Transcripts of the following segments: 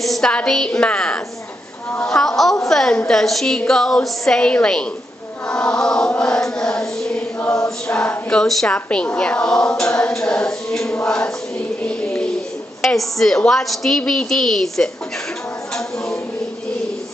study math? How often does she go sailing? How often does she go shopping? Go shopping, yeah. How often does she watch DVDs? S. Watch DVDs.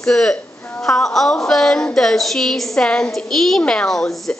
Good. How often does she send emails?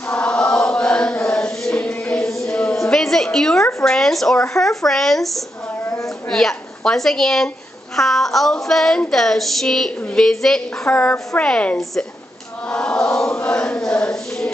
How often does she visit Visit your friends or her friends? her Yeah. Once again, how often does she visit her friends? How often does she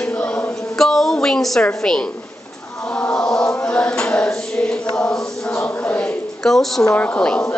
go? Windsurfing. How often does she go snorkeling? Go snorkeling.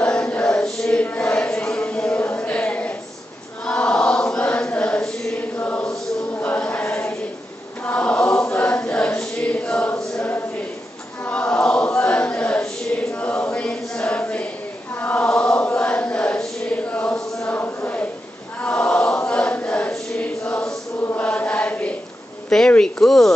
Very good.